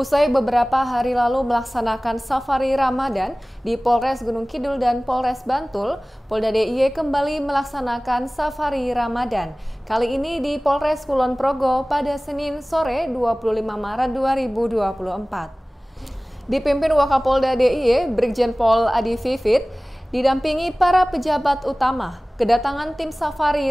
Usai beberapa hari lalu melaksanakan safari Ramadan di Polres Gunung Kidul dan Polres Bantul, Polda DIY kembali melaksanakan safari Ramadan. Kali ini di Polres Kulon Progo pada Senin sore 25 Maret 2024. Dipimpin Wakapolda DIY Brigjen Pol Adi Vivit, didampingi para pejabat utama. Kedatangan tim safari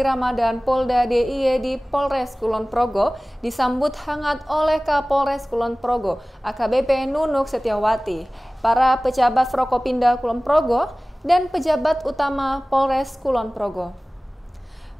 Ramadan Polda DIY di Polres Kulon Progo disambut hangat oleh Kapolres Kulon Progo, AKBP Nunuk Setiawati, para pejabat Frokopinda Kulon Progo, dan pejabat utama Polres Kulon Progo.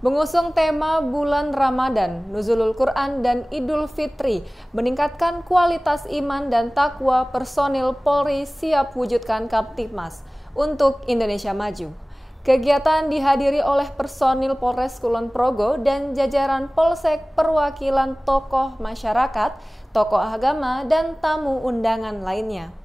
Mengusung tema bulan Ramadan, Nuzulul Quran dan Idul Fitri, meningkatkan kualitas iman dan takwa personil Polri siap wujudkan Kaptipmas untuk Indonesia Maju. Kegiatan dihadiri oleh personil Polres Kulon Progo dan jajaran Polsek perwakilan tokoh masyarakat, tokoh agama, dan tamu undangan lainnya.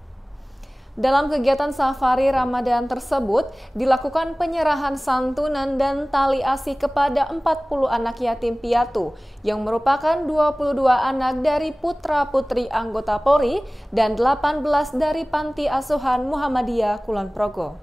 Dalam kegiatan safari Ramadan tersebut, dilakukan penyerahan santunan dan tali asih kepada 40 anak yatim piatu yang merupakan 22 anak dari putra-putri anggota Polri dan 18 dari panti asuhan Muhammadiyah Kulon Progo.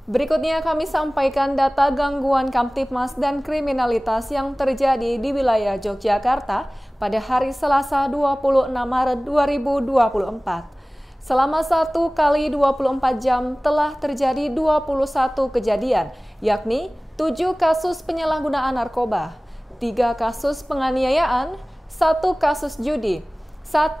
Berikutnya kami sampaikan data gangguan Kamtipmas dan kriminalitas yang terjadi di wilayah Yogyakarta pada hari Selasa 26 Maret 2024. Selama satu kali 24 jam telah terjadi 21 kejadian, yakni 7 kasus penyalahgunaan narkoba, 3 kasus penganiayaan, 1 kasus judi, 1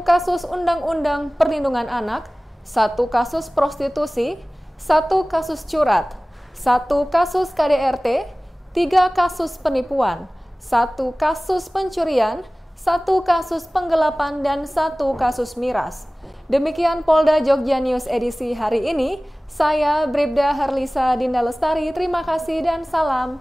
kasus undang-undang perlindungan anak, 1 kasus prostitusi, satu kasus curat, satu kasus KDRT, tiga kasus penipuan, satu kasus pencurian, satu kasus penggelapan, dan satu kasus miras. Demikian Polda Jogja News edisi hari ini. Saya Bribda Harlisa Dinda Lestari, terima kasih dan salam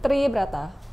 Tribrata.